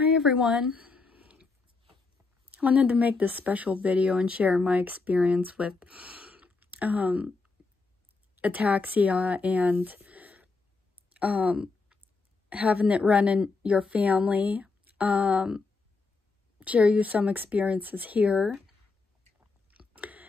Hi everyone. I wanted to make this special video and share my experience with um, ataxia and um, having it run in your family. Um, share you some experiences here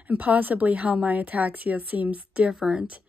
and possibly how my ataxia seems different.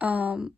Um,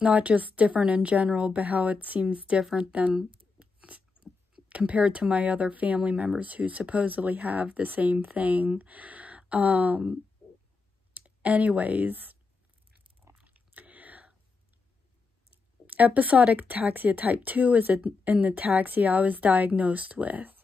not just different in general, but how it seems different than compared to my other family members who supposedly have the same thing. Um, anyways, episodic ataxia type 2 is in the ataxia I was diagnosed with,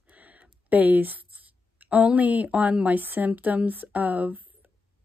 based only on my symptoms of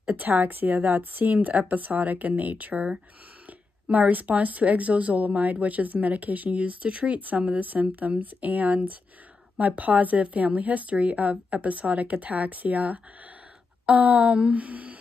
ataxia that seemed episodic in nature my response to acetazolamide, which is the medication used to treat some of the symptoms, and my positive family history of episodic ataxia. Um,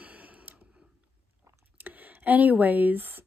anyways,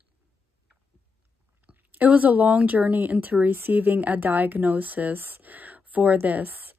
it was a long journey into receiving a diagnosis for this,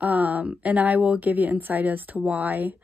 um, and I will give you insight as to why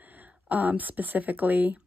um, specifically.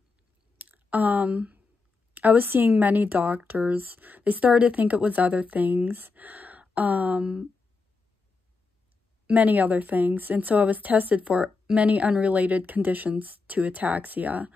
Um, I was seeing many doctors. They started to think it was other things. Um, many other things. And so I was tested for many unrelated conditions to ataxia.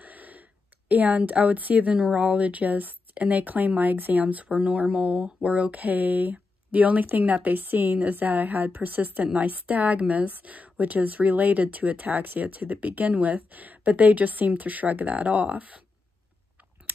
And I would see the neurologist and they claimed my exams were normal, were okay. The only thing that they seen is that I had persistent nystagmus, which is related to ataxia to the begin with, but they just seemed to shrug that off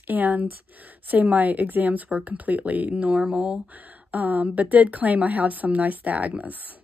and say my exams were completely normal, um, but did claim I have some nystagmus.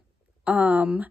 Um,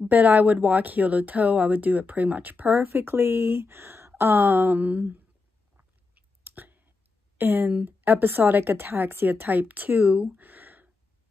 but I would walk heel to toe. I would do it pretty much perfectly. Um, in episodic ataxia type 2,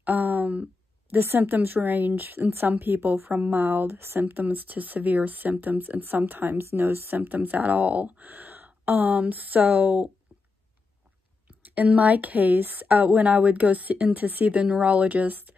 um, the symptoms range in some people from mild symptoms to severe symptoms and sometimes no symptoms at all. Um, so in my case, uh, when I would go see, in to see the neurologist,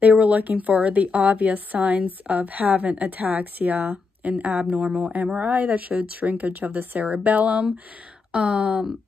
they were looking for the obvious signs of having ataxia, an abnormal MRI that showed shrinkage of the cerebellum, um,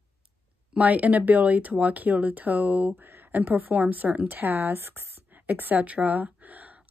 my inability to walk heel to toe and perform certain tasks, etc.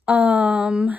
Um,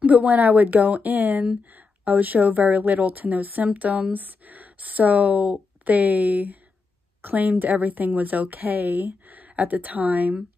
but when I would go in, I would show very little to no symptoms. So they claimed everything was okay at the time.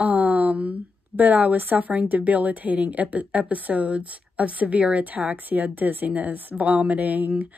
Um, but I was suffering debilitating episodes of severe ataxia, dizziness, vomiting,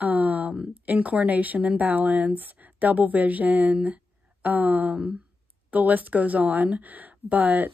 um, incoordination imbalance, double vision, um, the list goes on. But,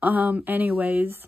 um, anyways,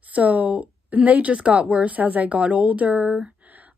so and they just got worse as I got older.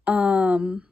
Um,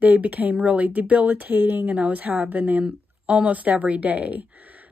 they became really debilitating and I was having them almost every day,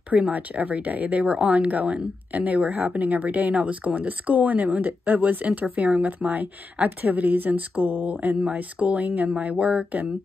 pretty much every day. They were ongoing and they were happening every day and I was going to school and it, it was interfering with my activities in school and my schooling and my work and,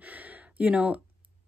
you know,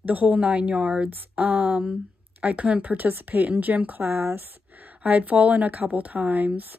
the whole nine yards. Um, I couldn't participate in gym class. I had fallen a couple times.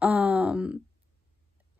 Um,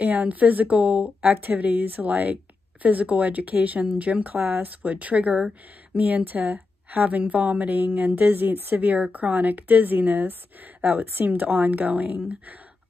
and physical activities like physical education, gym class would trigger me into having vomiting and dizzy, severe chronic dizziness that would seemed ongoing.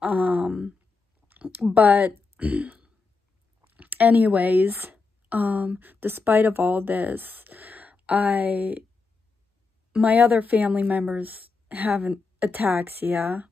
Um, but anyways, um, despite of all this, I, my other family members have an ataxia.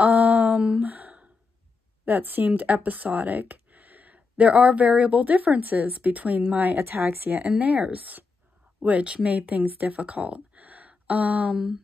Um, that seemed episodic, there are variable differences between my ataxia and theirs, which made things difficult. Um,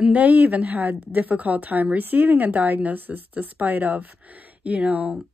and they even had difficult time receiving a diagnosis despite of, you know,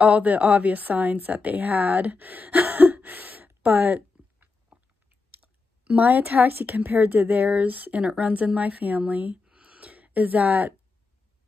all the obvious signs that they had. but my ataxia compared to theirs, and it runs in my family, is that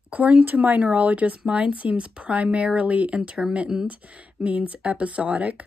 According to my neurologist, mine seems primarily intermittent, means episodic.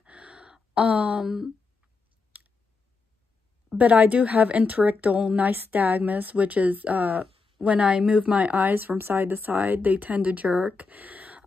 Um, but I do have interictal nystagmus, which is uh, when I move my eyes from side to side, they tend to jerk,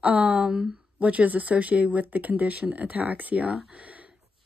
um, which is associated with the condition ataxia.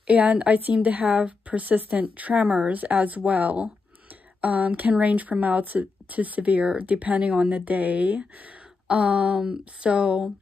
And I seem to have persistent tremors as well. Um, can range from mild to, to severe depending on the day. Um, so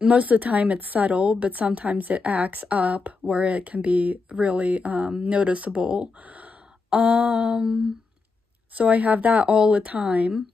most of the time it's subtle, but sometimes it acts up where it can be really um, noticeable. Um, so I have that all the time.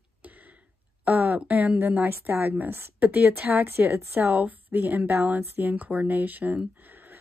Uh, and the nystagmus. But the ataxia itself, the imbalance, the incoordination,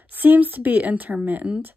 seems to be intermittent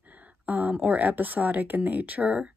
um, or episodic in nature.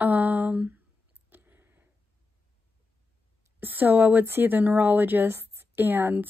Um, so I would see the neurologists and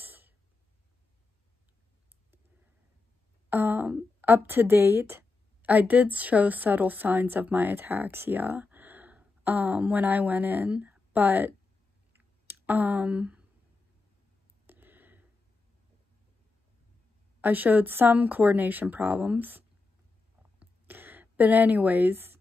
um, up to date, I did show subtle signs of my ataxia um, when I went in, but um, I showed some coordination problems. But anyways,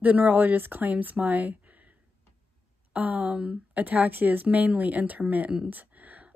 the neurologist claims my um, ataxia is mainly intermittent,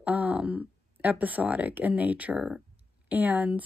um, episodic in nature. And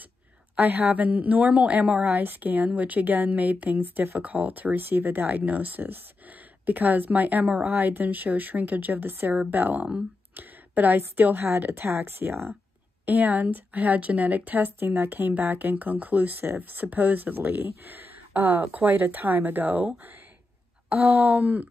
I have a normal MRI scan, which again made things difficult to receive a diagnosis because my MRI didn't show shrinkage of the cerebellum, but I still had ataxia. And I had genetic testing that came back inconclusive, supposedly, uh, quite a time ago. Um,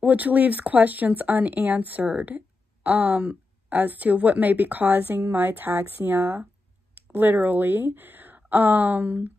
which leaves questions unanswered um, as to what may be causing my ataxia, literally. Um,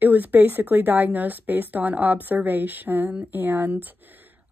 it was basically diagnosed based on observation and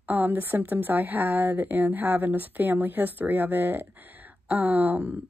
um, the symptoms I had and having a family history of it. Um,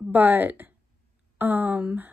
but, um,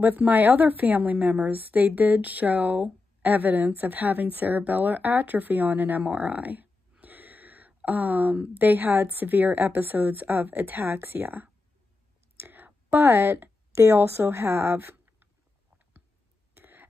with my other family members, they did show evidence of having cerebellar atrophy on an MRI. Um, they had severe episodes of ataxia. But they also have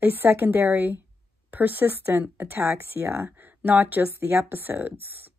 a secondary persistent ataxia, not just the episodes.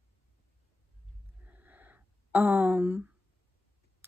Um,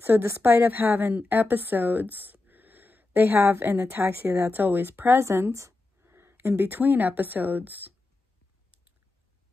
so despite of having episodes, they have an ataxia that's always present in between episodes.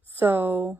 So,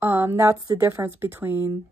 um, that's the difference between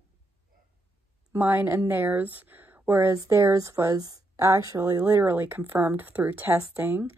mine and theirs, whereas theirs was actually literally confirmed through testing,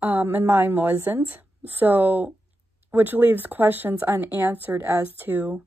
um, and mine wasn't. So, which leaves questions unanswered as to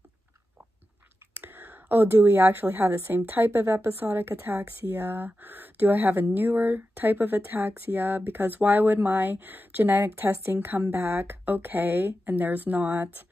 oh, do we actually have the same type of episodic ataxia? Do I have a newer type of ataxia? Because why would my genetic testing come back okay and there's not?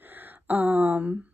Um,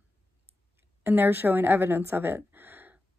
and they're showing evidence of it.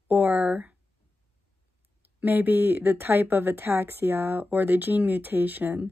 Or maybe the type of ataxia or the gene mutation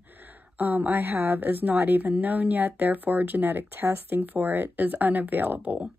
um, I have is not even known yet, therefore genetic testing for it is unavailable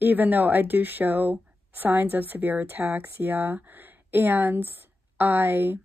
even though I do show signs of severe ataxia. And I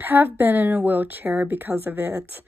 have been in a wheelchair because of it,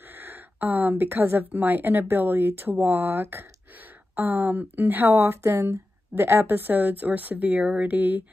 um, because of my inability to walk, um, and how often the episodes or severity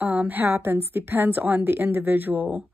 um, happens depends on the individual,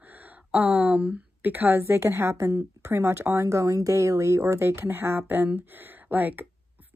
um, because they can happen pretty much ongoing daily, or they can happen like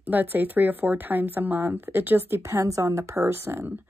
let's say three or four times a month. It just depends on the person.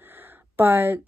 But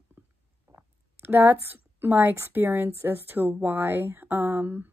that's my experience as to why, um,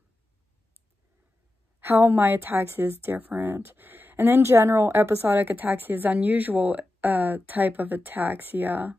how my ataxia is different. And in general, episodic ataxia is unusual uh, type of ataxia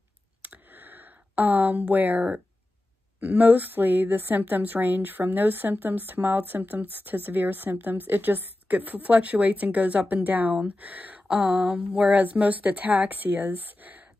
um, where mostly the symptoms range from no symptoms to mild symptoms to severe symptoms. It just fluctuates and goes up and down. Um, whereas most ataxias,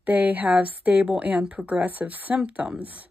they have stable and progressive symptoms.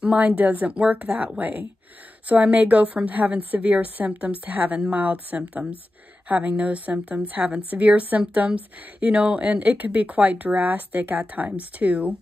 Mine doesn't work that way. So I may go from having severe symptoms to having mild symptoms. having no symptoms, having severe symptoms, you know, and it could be quite drastic at times too.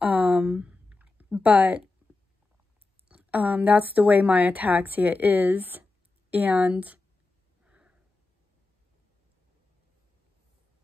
Um, but um, that's the way my ataxia is. And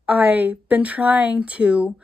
I've been trying to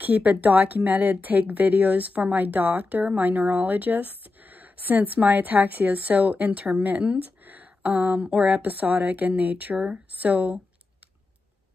keep it documented, take videos for my doctor, my neurologist, since my ataxia is so intermittent um, or episodic in nature. So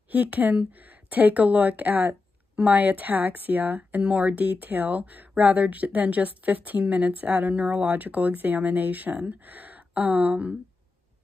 he can take a look at my ataxia in more detail rather than just 15 minutes at a neurological examination. Um,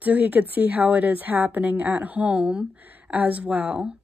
so he could see how it is happening at home as well.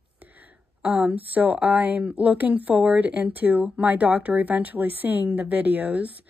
Um, so I'm looking forward into my doctor eventually seeing the videos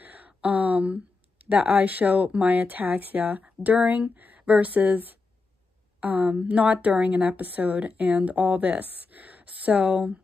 um, that I show my ataxia during versus um, not during an episode and all this. So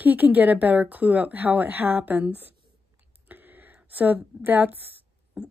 he can get a better clue of how it happens. So that's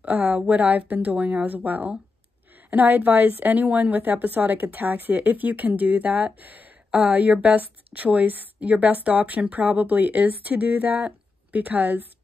uh, what I've been doing as well. And I advise anyone with episodic ataxia, if you can do that, uh, your best choice, your best option probably is to do that because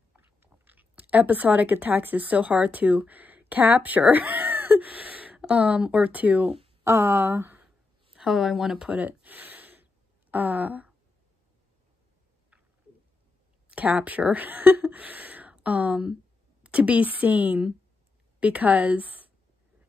episodic ataxia is so hard to capture um, or to, uh, how do I want to put it? Uh, capture um, to be seen because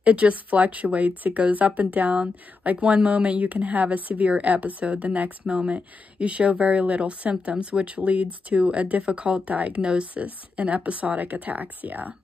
it just fluctuates. It goes up and down. Like one moment you can have a severe episode, the next moment you show very little symptoms, which leads to a difficult diagnosis in episodic ataxia.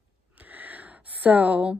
So,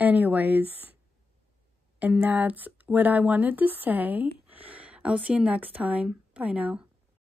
anyways, and that's what I wanted to say. I'll see you next time. Bye now.